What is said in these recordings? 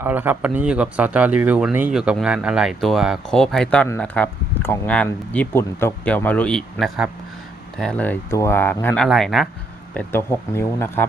เอาละครับ วันนี้อยู่กับสจรีวิว วันนี้อยู่กับงานอะไหล่ตัวโคไพทอนนะครับ ของงานญี่ปุ่นโตเกียวมารุอินะครับ แท้เลยตัวงานอะไหล่นะ เป็นตัว 6 นิ้วนะครับ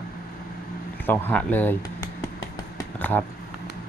โลหะเลยนะครับ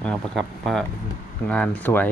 มาประกับงานสวย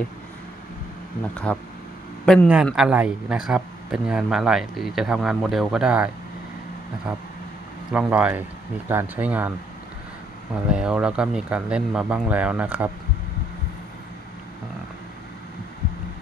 นะครับ เป็นงานอะไหล่นะครับ เป็นงานมาอะไหล่หรือจะทำงานโมเดลก็ได้นะครับร่องรอยมีการใช้งาน มาแล้วแล้วก็มีการเล่นมาบ้างแล้วนะครับ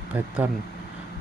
ไพทอน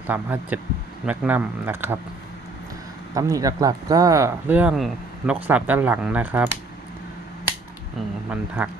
สามห้าเจ็ดแมกนัมนะครับตำหนิหลักๆก็เรื่องนกสับด้านหลังนะครับมันหัก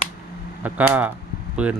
แล้วก็ปืน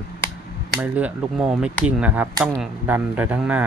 ไม่เลือกลูกโม่ไม่กิ้งนะครับ ต้องดันไปข้งหน้า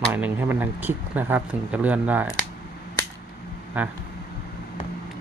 หน่อยหนึ่งให้มันดังคลิกนะครับ ถึงจะเลื่อนได้นะ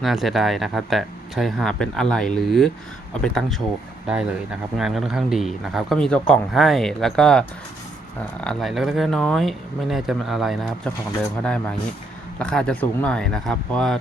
น่าเสียดายนะครับ แต่ ใช้หาเป็นอะไหล่หรือเอาไปตั้งโชว์ได้เลยนะครับ งานก็ค่อนข้างดีนะครับ ก็มีตัวกล่องให้แล้วก็อะไหล่เล็กๆน้อยๆไม่แน่ใจมันอะไรนะครับเจ้าของเดิมเขาได้มาอย่างนี้ ราคาจะสูงหน่อยนะครับ เพราะว่า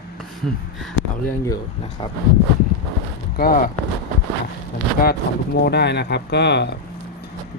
เอาเรื่องอยู่นะครับ ก็ผมก็ถอดลูกโม่ได้นะครับ ก็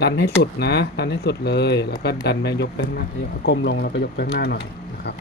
ดันให้สุดนะ ดันให้สุดเลย แล้วก็ดันไปยกไปข้างหน้ายกก้มลงแล้วก็ยกไปข้างหน้าหน่อยนะครับ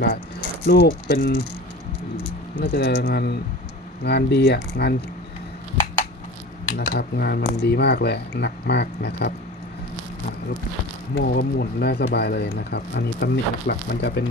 ได้ลูกเป็นน่าจะงาน งานดีอะงานนะครับ งานมันดีมากเลยหนักมากนะครับลูกโม่ก็หมุนได้สบายเลยนะครับ อันนี้ตำหนิหลักๆมันจะเป็น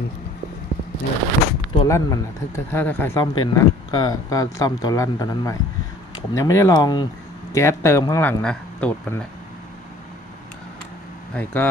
ตัวลั่นมันนะถ้าถ้าถ้าใครซ่อมเป็นนะก็ก็ซ่อมตัวลั่นตัวนั้นใหม่ ผมยังไม่ได้ลองแก๊สเติมข้างหลังนะตูดมันแหละไอ้ก็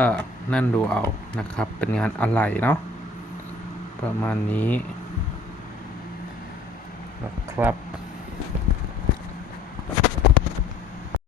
นั่นดูเอานะครับ เป็นงานอะไหล่เนาะประมาณนี้ นะครับ